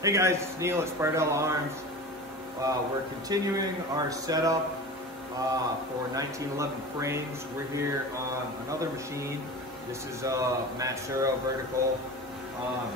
Hey guys, it's Neil at Sbardella Arms. Uh, we're continuing our setup uh, for 1911 frames. We're here on another machine. This is a Matsuura vertical. Um,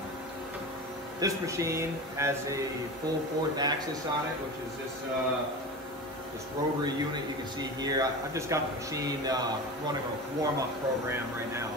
this machine has a full fourth axis on it, which is this uh, this rotary unit you can see here. I, have just got the machine uh, running a warm-up program right now.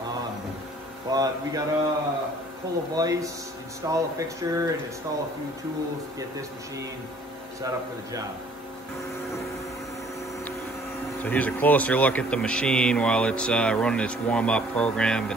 Um, but we gotta pull a vise, install a fixture, and install a few tools to get this machine set up for the job. So here's a closer look at the machine while it's uh, running its warm-up program. It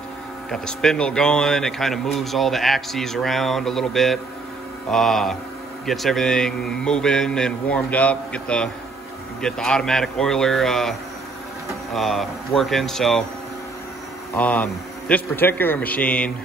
got the spindle going. It kind of moves all the axes around a little bit. Uh, gets everything moving and warmed up. Get the get the automatic oiler uh, uh, working. So um, this particular machine,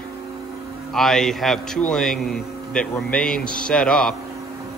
I have tooling that remains set up.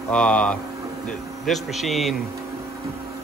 Uh, th this machine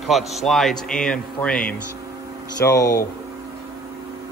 cuts slides and frames, so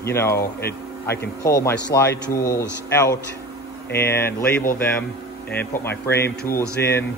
you know it. I can pull my slide tools out and label them and put my frame tools in.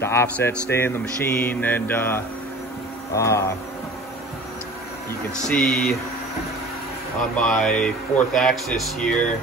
The offsets stay in the machine and uh, uh, you can see on my fourth axis here,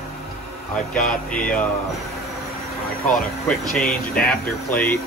I've got a, uh, I call it a quick change adapter plate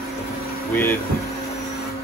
with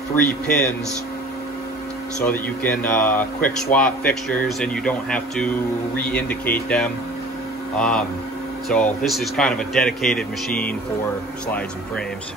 three pins so that you can uh, quick swap fixtures and you don't have to re-indicate them. Um, so this is kind of a dedicated machine for slides and frames.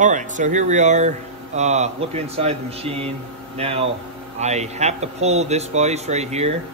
All right, so here we are uh, looking inside the machine. Now, I have to pull this vise right here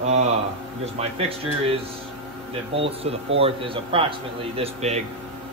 uh, because my fixture is, that bolts to the fourth is approximately this big.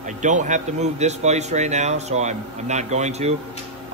I don't have to move this vise right now, so I'm, I'm not going to.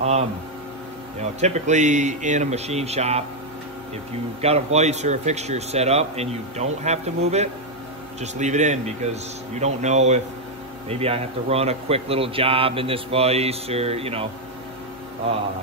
Um, you know, typically in a machine shop, if you've got a vise or a fixture set up and you don't have to move it, just leave it in because you don't know if maybe I have to run a quick little job in this vise or, you know, uh,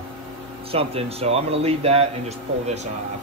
something. So I'm gonna leave that and just pull this off.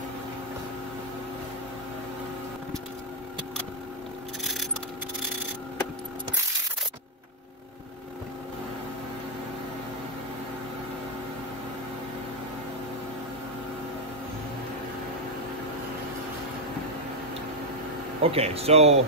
Okay, so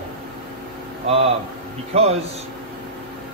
uh, because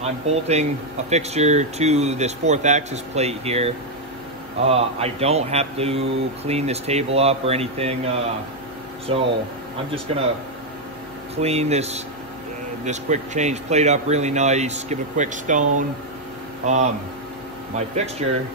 I'm bolting a fixture to this fourth axis plate here, uh, I don't have to clean this table up or anything. Uh, so I'm just gonna clean this uh, this quick change plate up really nice, give it a quick stone. Um, my fixture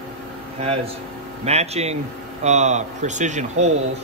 has matching uh, precision holes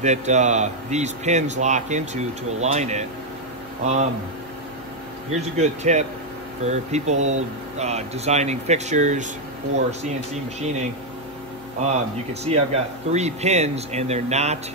that uh, these pins lock into to align it. Um, here's a good tip for people uh, designing fixtures for CNC machining. Um, you can see I've got three pins and they're not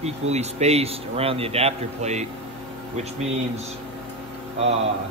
equally spaced around the adapter plate, which means, uh,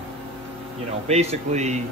you know, basically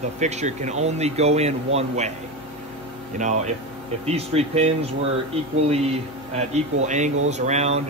the fixture can only go in one way. You know, if, if these three pins were equally at equal angles around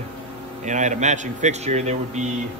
and I had a matching fixture, there would be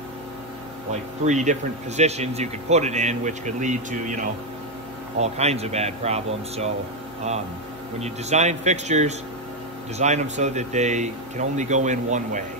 like three different positions you could put it in, which could lead to, you know, all kinds of bad problems. So um, when you design fixtures, design them so that they can only go in one way.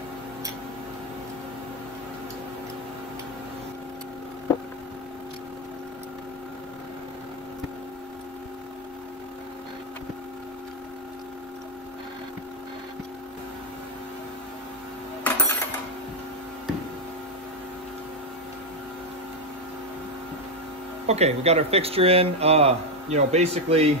Okay, we got our fixture in. Uh, you know, basically,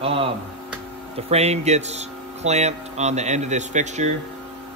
um, the frame gets clamped on the end of this fixture,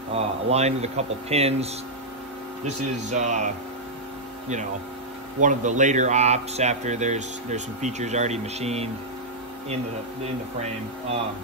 uh, aligned with a couple pins. This is, uh, you know, one of the later ops after there's there's some features already machined in the in the frame. Um,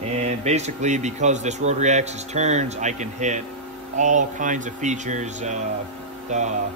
and basically, because this rotary axis turns, I can hit all kinds of features. Uh, the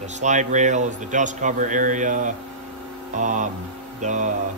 the slide rails, the dust cover area, um, the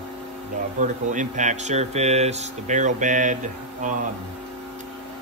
the vertical impact surface, the barrel bed, um,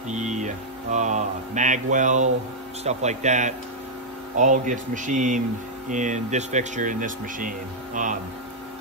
the uh, magwell, stuff like that, all gets machined in this fixture in this machine. Um,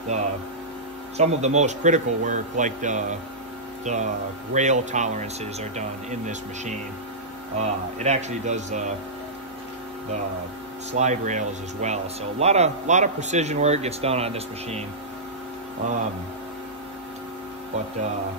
the some of the most critical work, like the the rail tolerances, are done in this machine. Uh, it actually does the the slide rails as well. So a lot of lot of precision work gets done on this machine. Um, but uh,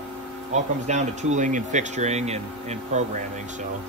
all comes down to tooling and fixturing and, and programming. So.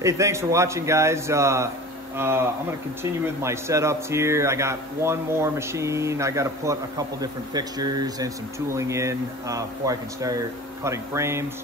Hey, thanks for watching, guys. Uh, uh, I'm going to continue with my setups here. I got one more machine. I got to put a couple different fixtures and some tooling in uh, before I can start cutting frames.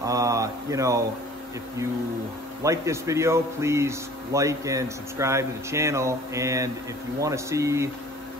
Uh, you know, if you like this video, please like and subscribe to the channel. And if you want to see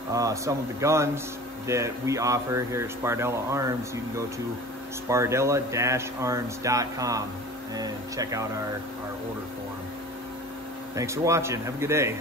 uh, some of the guns that we offer here at Sbardella Arms, you can go to sbardella-arms.com and check out our, our order form. Thanks for watching. Have a good day.